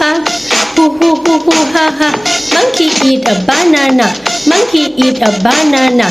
ha. Hoo hoo hoo hoo ha ha. Monkey eat a banana. Monkey eat a banana.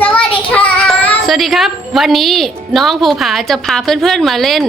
สวัสดีครับสวัสดีครับ วันนี้น้องภูผาจะพาเพื่อนๆมาเล่น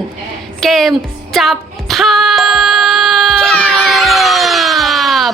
เกมจับภาพ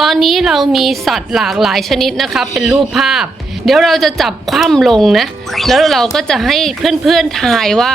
ตอนนี้เรามีสัตว์หลากหลายชนิดนะครับ เป็นรูปภาพ เดี๋ยวเราจะจับคว่ำลงนะ แล้วเราก็จะให้เพื่อนๆทายว่า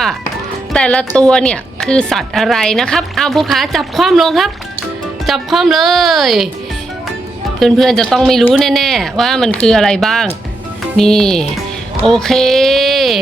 แต่ละตัวเนี่ยคือสัตว์อะไรนะครับ เอาภูผาจับคว่ำลงครับ จับคว่ำเลย เพื่อนๆจะต้องไม่รู้แน่ๆว่ามันคืออะไรบ้าง นี่ โอเค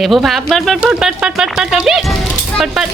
ผู้พาปัดปัดปัดปัดปัดปัดปัดแบบนี้ปัดปัด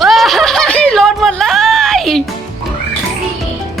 เอ้ยหล่นหมดเลย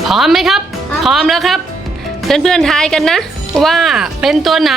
พร้อมไหมครับ พร้อมแล้วครับ เพื่อนๆทายกันนะ ว่าเป็นตัวไหน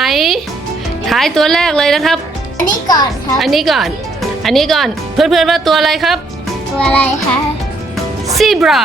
ทายตัวแรกเลยนะครับ อันนี้ก่อนครับ อันนี้ก่อน อันนี้ก่อนเพื่อนๆว่าตัวอะไรครับ ตัวอะไรคะซีบรา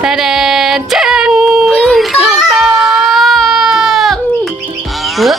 แต่แดนเจนถูกต้องเฮ้อ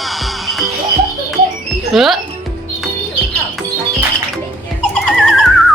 เฮ้อ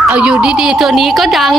เอาอยู่ดีๆ ตัวนี้ก็ดัง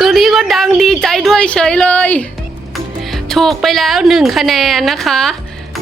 ตัวนี้ก็ดังดีใจด้วยเฉยเลย ถูกไปแล้วหนึ่งคะแนนนะคะ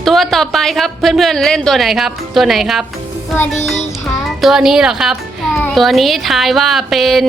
ตัวต่อไปครับเพื่อนๆเล่นตัวไหนครับ ตัวไหนครับ ตัวดีครับตัวนี้เหรอครับ ใช่ตัวนี้ทายว่าเป็น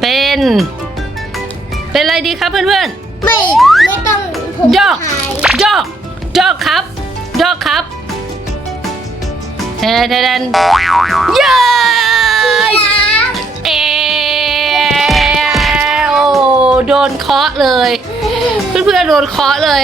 เป็น เป็นอะไรดีครับเพื่อนไม่ไม่ต้องผมๆยอกทายยอกยอกครับยอกครับแทนแทนเย้ยนะเอโอ้โดนเคาะเลย เพื่อนๆโดนเคาะเลย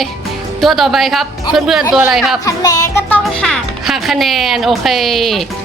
ตัวต่อไปครับ เพื่อนๆตัวอะไรครับคะแนนก็ต้องหักหักคะแนนโอเค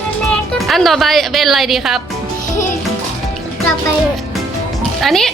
คะแนนก็อันต่อไปเป็นอะไรดีครับจะไปอันนี้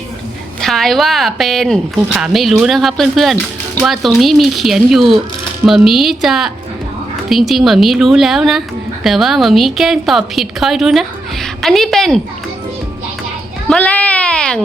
ทายว่าเป็นผู้ผาไม่รู้นะครับ เพื่อนๆว่าตรงนี้มีเขียนอยู่หมามีจะจริงๆหมามีรู้แล้วนะ แต่ว่าหมามีแกล้งตอบผิดคอยดูนะ อันนี้เป็นแมลง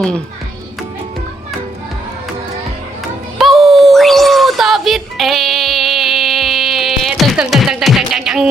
ตึงตึงตึงตึงตึงตึงตึงตึง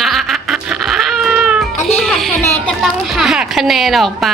อะอะอะอะอันนี้หักคะแนนก็ต้องหักหักคะแนนออกไป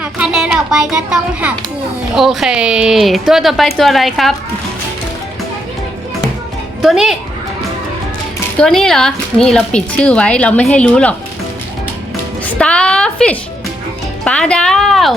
หักคะแนนออกไปก็ต้องหักเลยโอเค ตัวต่อไปตัวอะไรครับ ตัวนี้ ตัวนี้เหรอ นี่เราปิดชื่อไว้เราไม่ให้รู้หรอก starfish ปลาดาว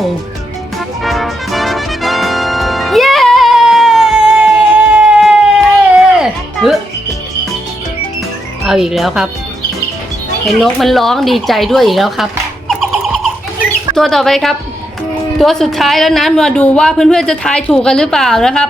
เอาอีกแล้วครับไอ้นกมันร้องดีใจด้วยอีกแล้วครับ ตัวต่อไปครับ ตัวสุดท้ายแล้วนั้นมาดูว่าเพื่อนๆจะทายถูกกันหรือเปล่านะครับ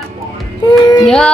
เยา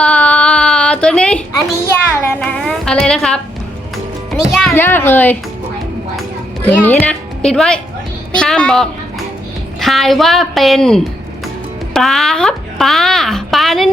ตัวนี้ อันนี้ยากแล้วนะ อะไรนะครับ อันนี้ยากยากเลย ตัวนี้นะ ปิดไว้ ห้ามบอก ทายว่าเป็น ปลาครับ ปลา ปลาแน่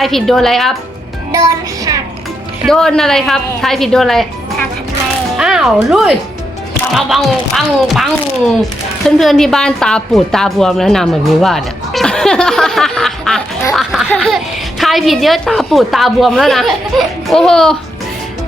ายผิดโดนอะไรครับ โดนหักโดนอะไรครับทายผิดโดนอะไร หักคะแนนอ้าวลุยปังปังปังปังเพื่อนๆที่บ้านตาปูดตาบวมแล้วนำเหมือนมีว่าเนี่ย ทายผิดเยอะตาปูดตาบวมแล้วนะ โอ้โห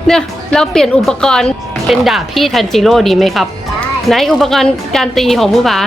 เนี่ยเราเปลี่ยนอุปกรณ์เป็นดาบพี่ทันจิโร่ดีไหมครับ ไหนอุปกรณ์การตีของผู้ผา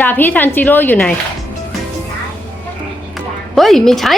ดาบพี่ทันจิโร่อยู่ไหน เฮ้ย ไม่ใช่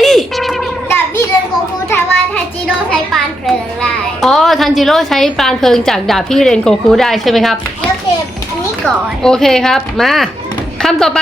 ดาบพี่เรนโกฟูทาวาทาจิโร่ใช้ปานเพลิงได้อ๋อทันจิโร่ใช้ปราณเพลิงจากดาบพี่เรนโกคุได้ใช่ไหมครับ เดี๋ยวเก็บอันนี้ก่อนโอเคครับ มาคำต่อไป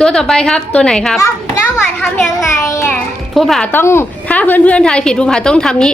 ตัวต่อไปครับตัวไหนครับ แล้วแล้วว่าทำยังไงอะภูผาต้องถ้าเพื่อนๆทายผิดภูผาต้องทำนี้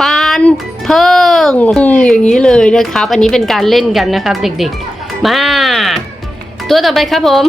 ปานเพิ่งอืมอย่างนี้เลยนะครับ อันนี้เป็นการเล่นกันนะครับ เด็กๆ มา ตัวต่อไปครับผม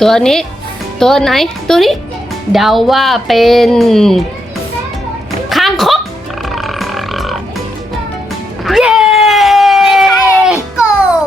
ตัวนี้ ตัวไหน ตัวนี้ เดาว่าเป็นคางคกเย้โก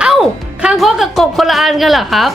เอ้าคางคกกับกบคนละอันกันเหรอครับ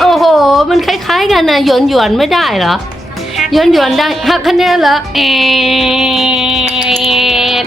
โอ้โห มันคล้ายๆ กันนะหยวนหยวนๆไม่ได้เหรอหยวนหยวนๆได้หักคะแนนเหรอเอ็ด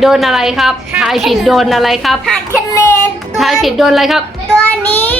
โดนอะไรครับทายผิดโดนอะไรครับหักคะแนนตัวทายผิดโดนอะไรครับ ตัวนี้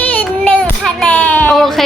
หนึ่งคะแนนโอเค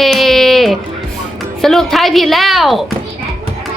สรุปทายผิดแล้ว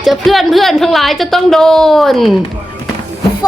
จะเพื่อนเพื่อนทั้งหลายจะต้องโดน ไฟ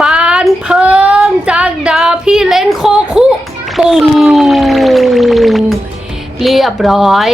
ปานเพิ่มจากดาบพี่เล่นโคคุปุ่มเรียบร้อย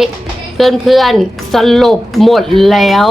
เพื่อนๆสลบหมดแล้ว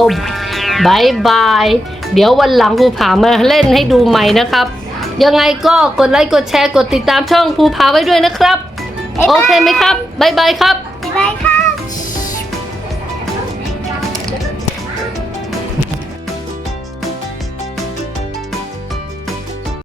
บายบาย เดี๋ยววันหลังภูผามาเล่นให้ดูใหม่นะครับ ยังไงก็กดไลค์กดแชร์กดติดตามช่องภูผาไว้ด้วยนะครับบ๊ายบายโอเคไหมครับบายบายครับ บ๊ายบายค่ะ